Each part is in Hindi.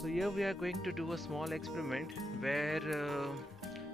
So here we are going to do a small experiment where uh,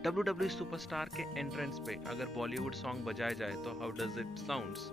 WWE superstar के entrance पे अगर Bollywood song बजाया जाए तो how does it sounds?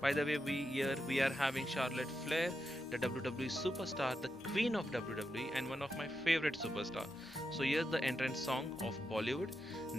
By the way, we here we are having Charlotte Flair, the WWE superstar, the queen of WWE, and one of my favorite superstar. So here's the entrance song of Bollywood.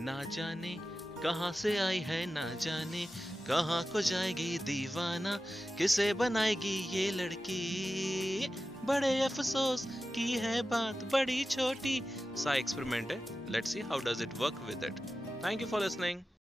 ना जाने कहाँ से आई है ना जाने कहाँ को जाएगी दीवाना किसे बनाएगी ये लड़की बड़े अफसोस की है बात, बड़ी छोटी। सा एक्सपेरिमेंट है। Let's see how does it work with it thank you for listening